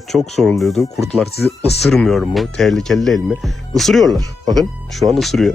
Çok soruluyordu. Kurtlar sizi ısırmıyor mu? Tehlikeli değil mi? Isırıyorlar. Bakın şu an ısırıyor.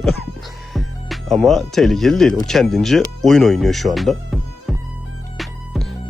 Ama tehlikeli değil. O kendince oyun oynuyor şu anda.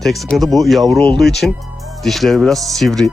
Tek sıkıntı bu yavru olduğu için dişleri biraz sivri.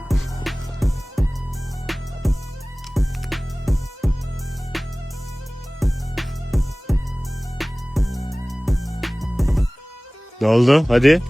Ne oldu? Hadi.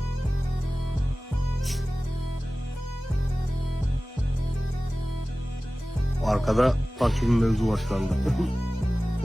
Arkada bir mevzu anda.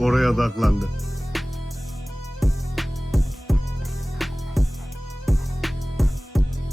Oraya odaklandı.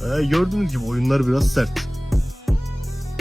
Ee, gördüğünüz gibi oyunlar biraz sert.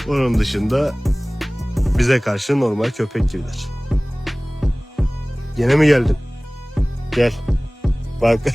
Onun dışında bize karşı normal köpek gibiler. Gene mi geldin? Gel. Bak.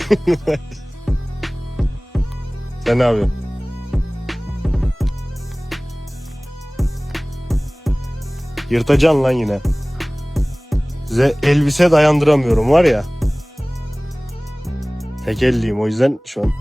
Sen ne yapıyorsun? Yırtacaksın lan yine. Size elbise dayandıramıyorum var ya. Tek elliyim o yüzden şu an